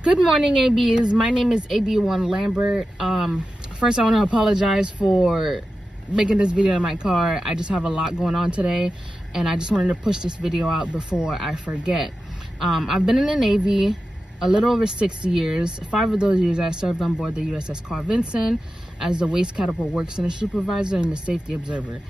Good morning, ABs. My name is AB1 Lambert. Um, first, I want to apologize for making this video in my car. I just have a lot going on today, and I just wanted to push this video out before I forget. Um, I've been in the Navy a little over six years. Five of those years I served on board the USS Carl Vinson as the Waist Catapult Work Center Supervisor and the Safety Observer.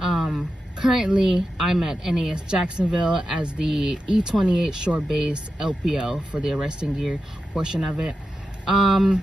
Um, currently, I'm at NAS Jacksonville as the E-28 Shore Base LPO for the arresting gear portion of it. Um,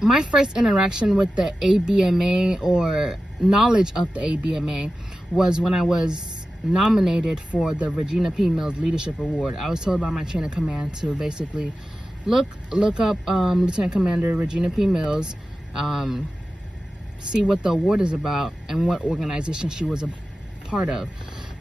my first interaction with the ABMA or knowledge of the ABMA was when I was nominated for the Regina P. Mills Leadership Award. I was told by my chain of command to basically look look up um, Lieutenant Commander Regina P. Mills, um, see what the award is about and what organization she was a part of.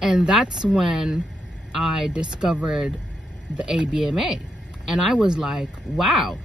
And that's when I discovered the ABMA. And I was like, wow,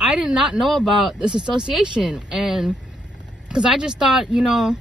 I did not know about this association. And because I just thought, you know,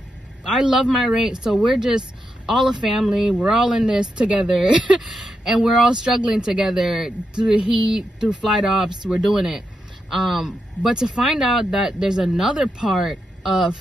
I love my rate. So we're just all a family. We're all in this together. and we're all struggling together through the heat, through flight ops. We're doing it. Um, but to find out that there's another part of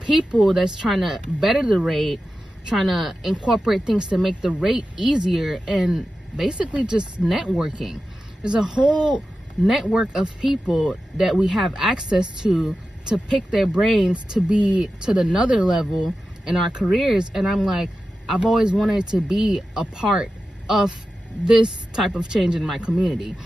people that's trying to better the rate, trying to incorporate things to make the rate easier, and basically just networking. There's a whole network of people that we have access to to pick their brains to be to the another level in our careers. And I'm like, I've always wanted to be a part of this type of change in my community.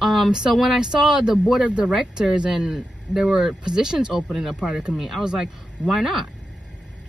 Um, so when I saw the board of directors and there were positions open in a part of the community, I was like, why not?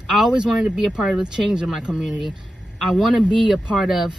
I always wanted to be a part of the change in my community. I want to be a part of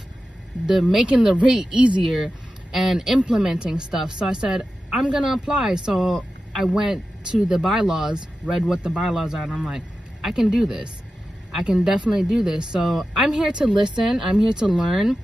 the making the rate easier and implementing stuff. So I said, I'm going to apply. So I went to the bylaws, read what the bylaws are, and I'm like, I can do this. I can definitely do this. So I'm here to listen. I'm here to learn.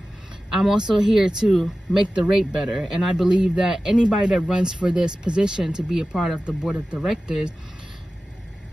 I'm also here to make the rate better. And I believe that anybody that runs for this position to be a part of the board of directors,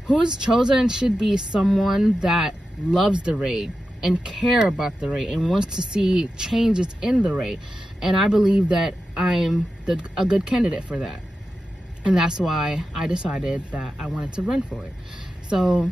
who's chosen should be someone that loves the rate and care about the rate and wants to see changes in the rate. And I believe that I'm the, a good candidate for that. And that's why I decided that I wanted to run for it. So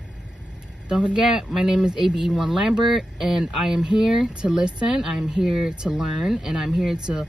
don't forget, my name is ABE1 Lambert, and I am here to listen, I'm here to learn, and I'm here to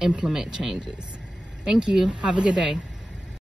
implement changes. Thank you. Have a good day.